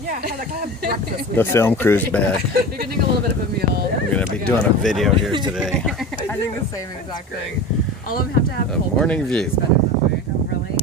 Yeah, had like I had breakfast. The film crew's back. You're getting a little bit of a meal. We're gonna be doing a video here today. I think the same exact thing. All of them have to have A cold morning water. view. It's better that way. Really?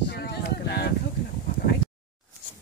They're all coconut. coconut water.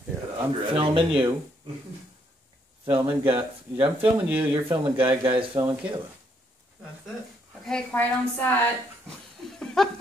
Yeah, I'm filming you. Filming guy. I'm filming you. You're filming guy. Guy's filming Kayla. That's it. Okay, quiet on set. okay,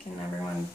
can everyone?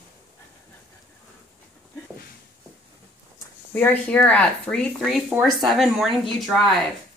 We are here at 3347 Morning View Drive.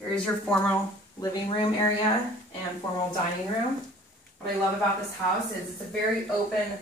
Here's your formal living room area and formal dining room. What I love about this house is it's a very open,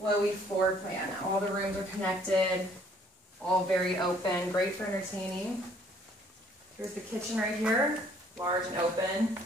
flowy floor plan. All the rooms are connected, all very open, great for entertaining. Here's the kitchen right here, large and open.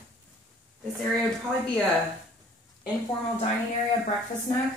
This area would probably be a informal dining area, breakfast nook.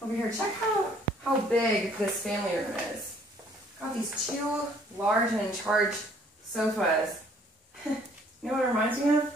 Over here, check how, how big this family room is. Got these two large and in charge sofas. you know what it reminds me of?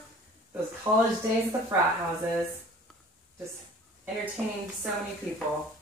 Those college days at the frat houses. Just entertaining so many people.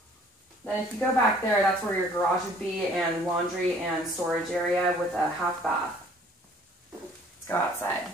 Then if you go back there, that's where your garage would be and laundry and storage area with a half bath. Let's go outside.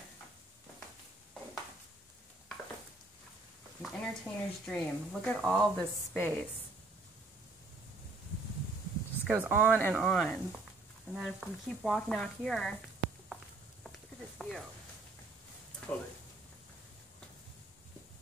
An entertainer's dream. Look at all this space. Just goes on and on. And then if we keep walking out here, look at this view. Hold it.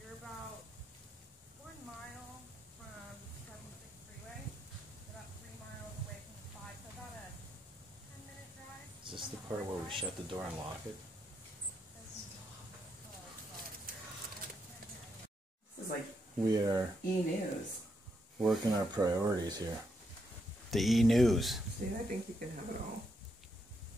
You're about one mile from 76 Freeway, about three miles away from the spot, so about a 10 minute drive. Is this the part where we shut the door and lock it? This is like We are e news. working our priorities here. The E News. See, I think you can have it all.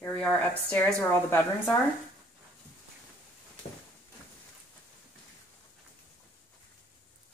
Here we are upstairs where all the bedrooms are.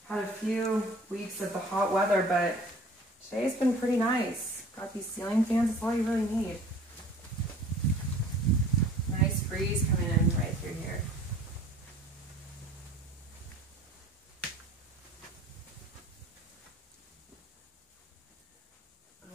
Had a few weeks of the hot weather, but today's been pretty nice. Got these ceiling fans, that's all you really need. Nice breeze coming in right through here.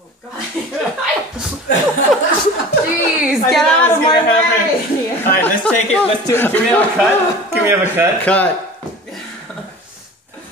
Oh god. Jeez, get out of my way. All right, let's take it. Let's do. It. Can we have a cut? Can we have a cut? Cut.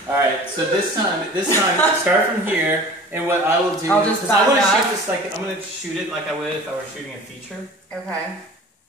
All right. So this time, this time, start from here, and what I will do. I'll just 'cause I want to shoot this like I'm going to shoot it like I would if I were shooting a feature. Okay.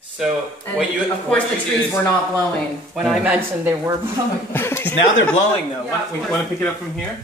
So And what you of course the trees were not blowing when I Hmm. mentioned they were blowing. Now they're blowing though. Yeah, Want- we want to pick it up from here.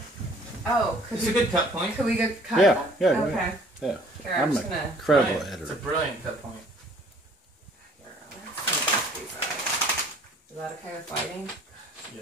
oh, could It's we, a good cut point. could we get cut? Yeah, yeah, Okay. yeah. Yeah. Here, I'm, I'm an gonna. incredible Right. It's a brilliant cut point. Here, let's see what. Is that okay with fighting? Yeah.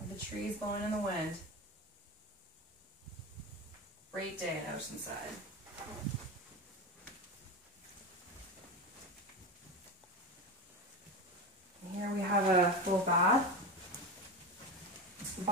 Are the trees blowing in the wind? Great day in Oceanside. And Here we have a full bath.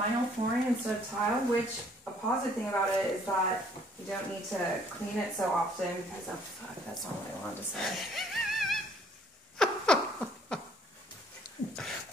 Vinyl flooring instead of tile, which a positive thing about it is that you don't need to clean it so often because oh fuck, that's not what I wanted to say.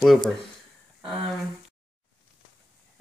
Blooper. Um,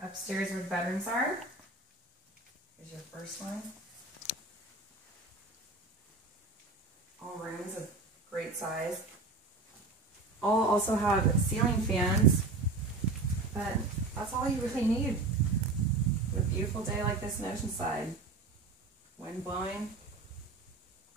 upstairs where the bedrooms are. is your first one. All rooms of great size. All also have ceiling fans, but that's all you really need. A beautiful day like this in Oceanside. Wind blowing.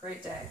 Great day.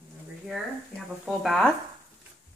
And Over here, we have a full bath,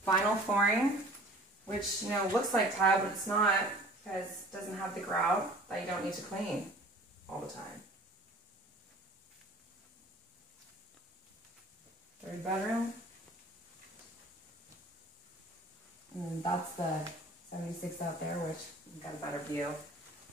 vinyl flooring, which you know looks like tile, but it's not because it doesn't have the grout that you don't need to clean all the time. Third bedroom. And that's the 76 out there, which you've got a better view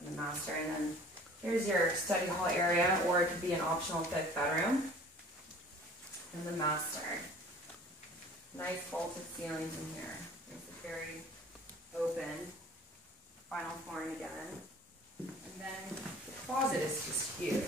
than the master. And then here's your study hall area, or it could be an optional fifth bedroom. And the master. Nice vaulted ceilings in here. It's it very open. Vinyl flooring again. And then the closet is just huge.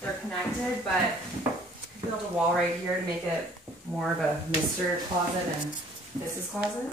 They're connected, but you build a wall right here to make it more of a Mr. closet and Mrs. closet.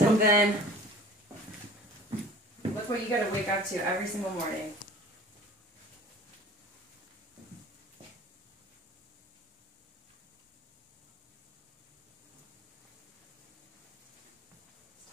And then look what you gotta wake up to every single morning.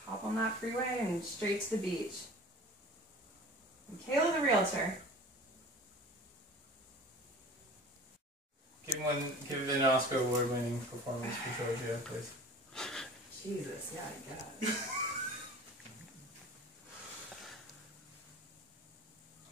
Hop on that freeway and straight to the beach. And Kayla the realtor. Give one, give an Oscar award-winning performance for Georgia, please. Jesus, yeah, I guess.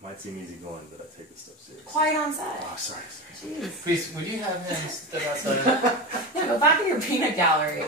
Might seem easy going, but I take this stuff serious. Quiet on set. Oh, sorry, sorry. Jeez. Please, would you have him step outside? Yeah, go back in your peanut gallery.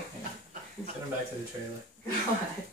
Send him back to the trailer. God.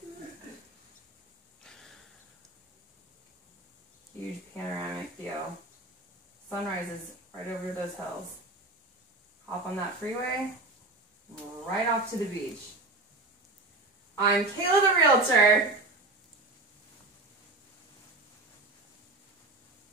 Huge panoramic view. Sunrise is right over those hills. Hop on that freeway, right off to the beach. I'm Kayla the Realtor.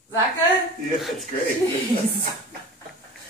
Is that good? Yeah, that's great. Jeez.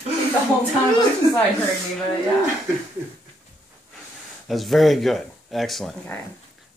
the whole time Oceanside heard me, but yeah. That's very good. Excellent. Okay.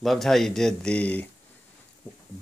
Loved how you did the.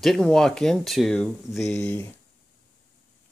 Didn't walk into the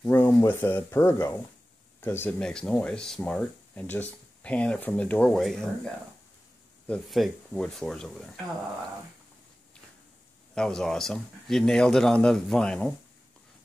room with a Pergo because it makes noise. Smart. And just pan it from the doorway and the fake wood floors over there. Oh, wow. That was awesome. You nailed it on the vinyl.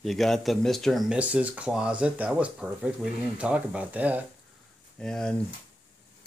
You got the Mr. and Mrs. closet. That was perfect. We didn't even talk about that. And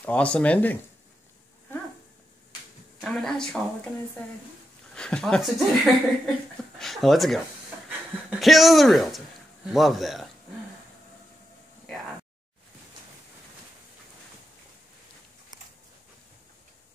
awesome ending. Huh. I'm a natural. What can I say? Off to dinner. Now let's go. Kayla the Realtor. Love that. yeah.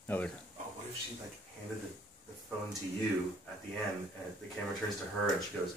Another. Oh, what if she like handed the, the phone to you at the end, and the camera turns to her, and she goes,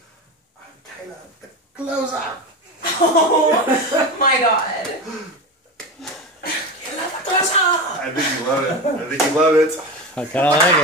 "I'm Kayla, the closer." Oh my god. I think you love it. I think you love it. I kind of like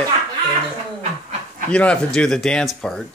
it. You don't have to do the dance part.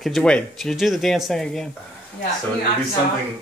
Could you wait? Could you do the dance thing again? Yeah. So it would be act now? something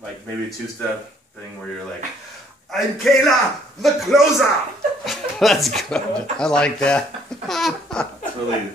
like maybe a two-step thing where you're like, "I'm Kayla, the closer." That's good. I like that. It's really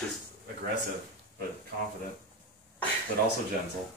just aggressive, but confident, but also gentle.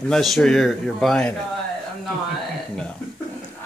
I'm not sure you're you're buying it. Oh God, I'm not. No.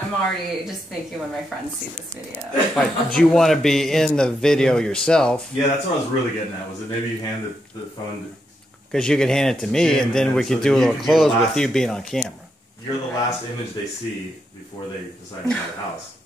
I'm already just thinking when my friends see this video. Right. Do you want to be in the video yourself? Yeah, that's what I was really getting at. Was it maybe you hand the, the phone? Because you could hand it to me, and then we So could that do a little close the with you being on camera. You're the last image they see before they decide to buy the house.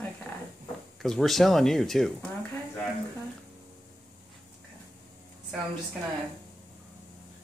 Okay. Because we're selling you too. Okay. Exactly. Okay. Okay. So I'm just gonna.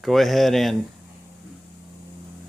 Go ahead and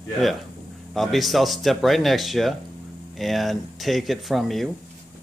Yeah. yeah. I'll be. I'll step right next to you, and take it from you,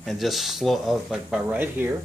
and just slow. Oh, like by right here.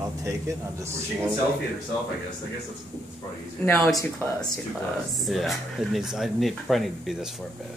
I'll take it. I'll just. Or she can slowly- selfie it herself, I guess. I guess that's, that's probably easier. No, too close. Too, Too close. close. Yeah. It needs. I need. Probably need to be this far back.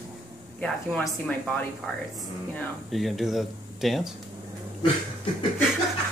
Yeah, if you want to see my body parts, you know. Are you gonna do the dance?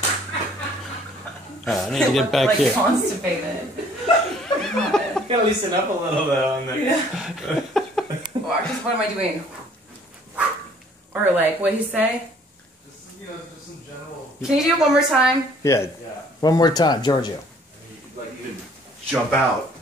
Uh, I need to get back like here. constipated. God. Gotta loosen up a little though. On the, Or just what am I doing? Or like, what do you say? Just, you know, just some general. Can you do it one more time? Yeah. Yeah. One more time, Giorgio. Like you can jump out.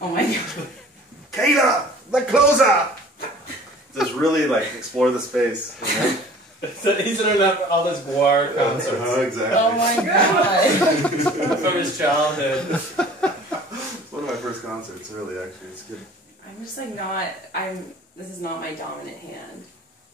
Oh my god. Kayla, the closer! Just really like explore the space. You know? so he's in enough all those war concerts Uh-huh, exactly. Oh my god. from his childhood. It's one of my first concerts, really, actually. It's good. I'm just like not. I'm. This is not my dominant hand.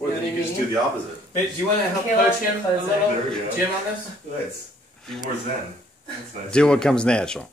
Or You know then you can just do the opposite. Hey, do you want to help Kayla, coach him a little, There we go. Jim, on this? Nice. A few more zen. That's nice. Do what comes natural.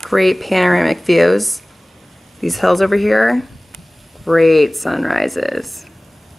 Great panoramic views. These hills over here, great sunrises.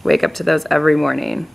Wake up to those every morning.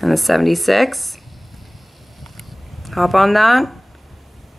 And the 76, hop on that,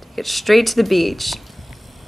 take it straight to the beach.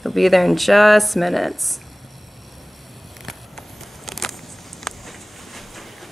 You'll be there in just minutes.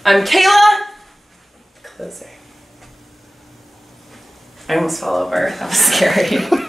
I'm Kayla. Closer. I almost fell over. That was scary.